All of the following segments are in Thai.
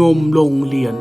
นมโรงเรียน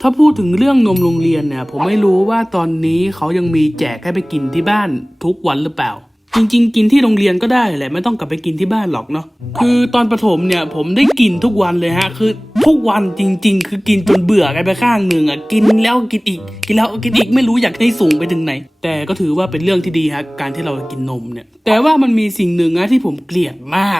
ถ้าพูดถึงเรื่องนมโรงเรียนเนี่ย ผมไม่รู้ว่าตอนนี้เขายังมีแจกให้ไปกินที่บ้านทุกวันหรือเปล่า จริง ๆ กินที่โรงเรียนก็ได้แหละไม่ต้องกลับไปกินที่บ้านหรอกเนาะคือตอนประถมเนี่ยผมได้กินทุกวันเลยฮะ คือทุกวันจริง ๆ คือกินจนเบื่อกันไปข้างหนึ่งอะกินแล้วกินอีก กินแล้วกินอีกไม่รู้อยากให้สูงไปถึงไหน แต่ก็ถือว่าเป็นเรื่องที่ดีฮะการที่เรากินนมเนี่ย แต่ว่ามันมีสิ่งหนึ่งนะที่ผมเกลียดมา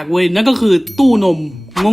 กเว้ยนั่นก็คือตู้นม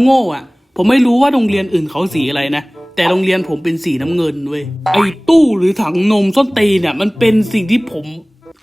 โง่ๆอะ ผมไม่รู้ว่าโรงเรียนอื่นเขาสีอะไรนะ แต่โรงเรียนผมเป็นสีน้ำเงินเว้ย ไอ้ตู้หรือถังนมส้นตีเนี่ยมันเป็นสิ่งที่ผม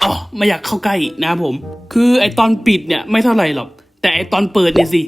อ๋อไม่อยากเข้าใกล้นะครับผม คือไอ้ตอนปิดเนี่ยไม่เท่าไหร่หรอก แต่ไอ้ตอนเปิดเนี่ยสิ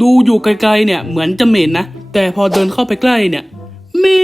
ดูอยู่ไกลๆเนี่ยเหมือนจะเหม็นนะ แต่พอเดินเข้าไปใกล้เนี่ยเหม็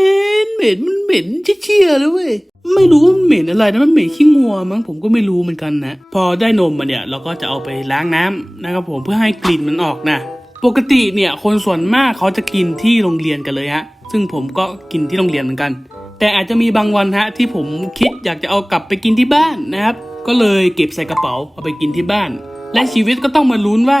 นเหม็นมันเหม็นเชี่ยๆเลยเว้ยไม่รู้มันเหม็นอะไรนะมันเหม็นขี้งัวมั้งผมก็ไม่รู้เหมือนกันนะ พอได้นมมาเนี่ยเราก็จะเอาไปล้างน้ำนะครับผมเพื่อให้กลิ่นมันออกนะ ปกติเนี่ยคนส่วนมากเขาจะกินที่โรงเรียนกันเลยฮะ ซึ่งผมก็กินที่โรงเรียนเหมือนกัน แต่อาจจะมีบางวันฮะที่ผมคิดอยากจะเอากลับไปกินที่บ้านนะครับ ก็เลยเก็บใส่กระเป๋าเอาไปกินที่บ้าน และชีวิตก็ต้องมาลุ้นว่า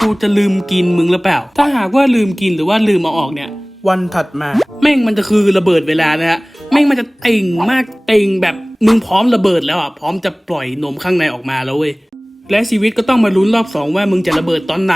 กูจะลืมกินมึงหรือเปล่า ถ้าหากว่าลืมกินหรือว่าลืมเอาออกเนี่ย วันถัดมา แม่งมันจะคือระเบิดเวลานะฮะแม่งมันจะเต่งมากเต่งแบบมึงพร้อมระเบิดแล้วอะพร้อมจะปล่อยนมข้างในออกมาแล้วเว้ย และชีวิตก็ต้องมาลุ้นรอบสองว่ามึงจะระเบิดตอนไหน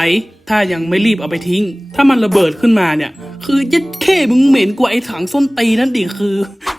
ถ้ายังไม่รีบเอาไปทิ้ง ถ้ามันระเบิดขึ้นมาเนี่ย คือยัดเข้มึงเหม็นกว่าไอ้ถังส้นตีนั่นดิคือ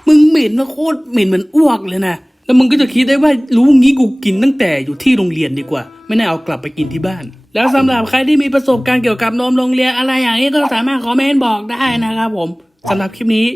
มึงเหม็นนะโคตรเหม็นเหมือนอ้วกเลยนะแล้วมึงก็จะคิดได้ว่ารู้งี้กูกินตั้งแต่อยู่ที่โรงเรียนดีกว่า ไม่น่าเอากลับไปกินที่บ้าน แล้วสำหรับใครที่มีประสบการณ์เกี่ยวกับนมโรงเรียนอะไรอย่างนี้ก็สามารถคอมเมนต์บอกได้นะครับผมสำหรับคลิปนี้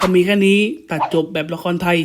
ก็มีแค่นี้ตัดจบแบบละครไทย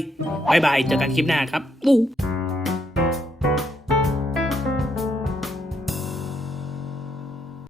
บายบายเจอกันคลิปหน้าครับอู้